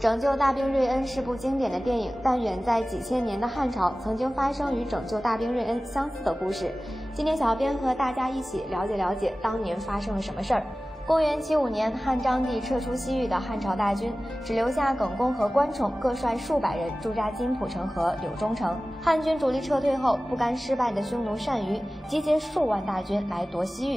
拯救大兵瑞恩是部经典的电影，但远在几千年的汉朝，曾经发生与拯救大兵瑞恩相似的故事。今天，小编和大家一起了解了解当年发生了什么事儿。公元七五年，汉章帝撤出西域的汉朝大军，只留下耿恭和关宠各率数百人驻扎金浦城和柳中城。汉军主力撤退后，不甘失败的匈奴单于集结数万大军来夺西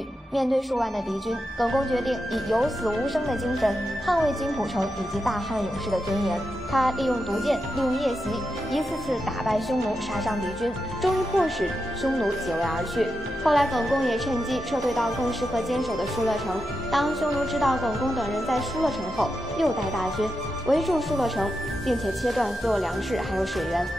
域。面对数万的敌军，耿恭决定以有死无生的精神捍卫金浦城以及大汉勇士的尊严。他利用毒箭，利用夜袭，一次次打败匈奴，杀伤敌军，终于迫使匈奴解围而去。后来，耿恭也趁机撤退到更适合坚守的疏勒城。当匈奴知道耿恭等人在疏勒城后，又带大军围住疏勒城，并且切断所有粮食还有水源。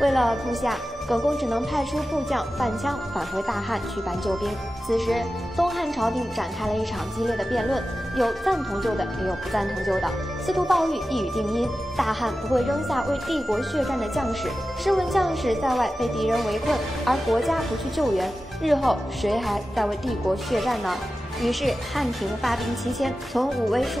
为了部下。耿恭只能派出部将范羌返回大汉去搬救兵。此时，东汉朝廷展开了一场激烈的辩论，有赞同救的，也有不赞同救的。司徒鲍玉一语定音：大汉不会扔下为帝国血战的将士。试问将士在外被敌人围困，而国家不去救援，日后谁还在为帝国血战呢？于是汉廷发兵七千，从武威出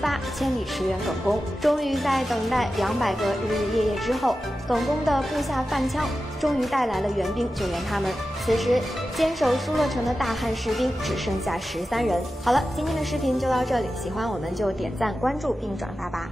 发，千里驰援耿恭。终于在等待两百个日日夜夜之后，耿恭的部下范羌终于带来了援兵救援他们。此时坚守疏勒城的大汉士兵只剩下十三人。好了，今天的视频就到这里，喜欢我们就点赞、关注并转发吧。